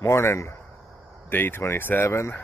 Morning, day 27.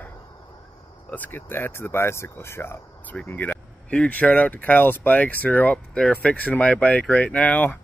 Let's get that to the bicycle shop so we can get out. Huge shout out to Kyle's Bikes. They're up there fixing my bike right now.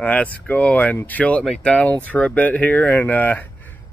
Let's go and chill at McDonald's for a bit here and uh,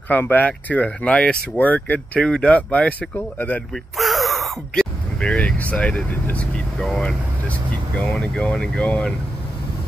come back to a nice working tuned up bicycle and then we get I'm very excited to just keep going. Just keep going and going and going.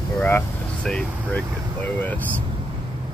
We're off to St. Frickin' Louis.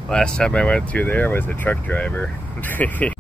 Last time I went through there was a truck driver.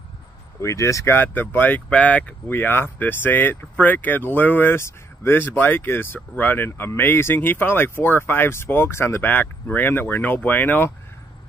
we just got the bike back. We off to St. Frickin' Louis. This bike is running amazing. He found like four or five spokes on the back rim that were no bueno.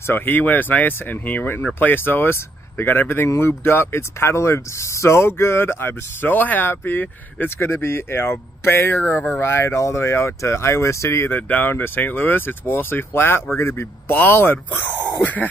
So he was nice and he went and replaced those. They got everything lubed up. It's pedaling so good. I'm so happy. It's going to be a banger of a ride all the way out to Iowa City and then down to St. Louis. It's mostly flat. We're going to be balling.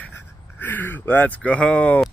Let's go.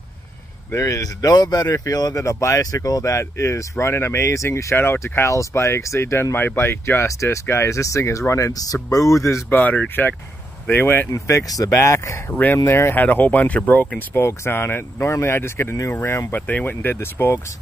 There is no better feeling than a bicycle that is running amazing. Shout out to Kyle's Bikes. They done my bike justice, guys. This thing is running smooth as butter. Check. They went and fixed the back rim there. It had a whole bunch of broken spokes on it. Normally I just get a new rim, but they went and did the spokes.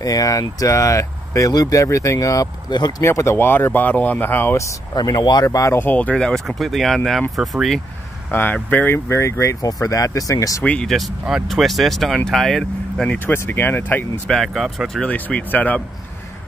And uh, they lubed everything up. They hooked me up with a water bottle on the house. I mean, a water bottle holder that was completely on them for free. Uh, very, very grateful for that. This thing is sweet. You just uh, twist this to untie it, then you twist it again, it tightens back up. So it's a really sweet setup.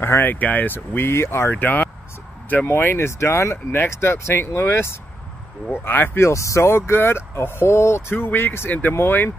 All right, guys, we are done. Des Moines is done. Next up, St. Louis. I feel so good. A whole two weeks in Des Moines.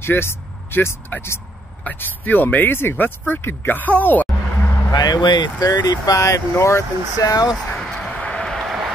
Just, just, I just, I just feel amazing. Let's freaking go. Highway 35 north and south.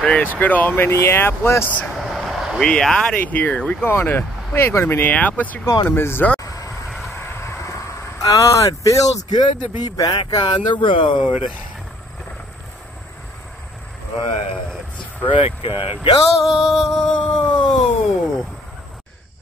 There's good old Minneapolis. We out of here. We going to, we ain't going to Minneapolis. We're going to Missouri. Oh, it feels good to be back on the road. Let's frickin' go!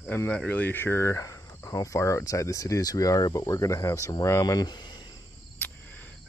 I'm not really sure how far outside the cities we are, but we're gonna have some ramen.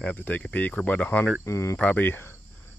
I have to take a peek. We're about 100 and probably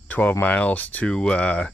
12 miles to uh,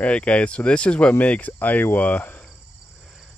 Alright guys, so this is what makes Iowa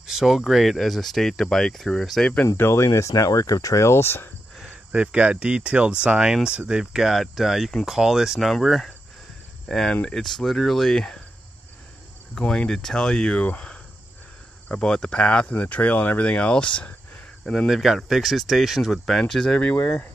so great as a state to bike through. So they've been building this network of trails. They've got detailed signs. They've got, uh, you can call this number and it's literally going to tell you about the path and the trail and everything else. And then they've got fix-it stations with benches everywhere.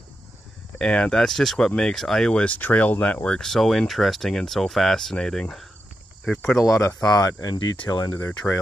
And that's just what makes Iowa's trail network so interesting and so fascinating. They've put a lot of thought and detail into their trail.